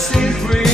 see free.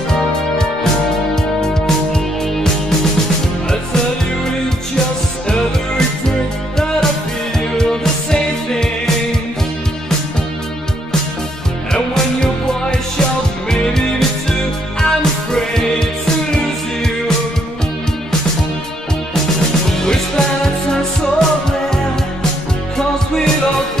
Okay.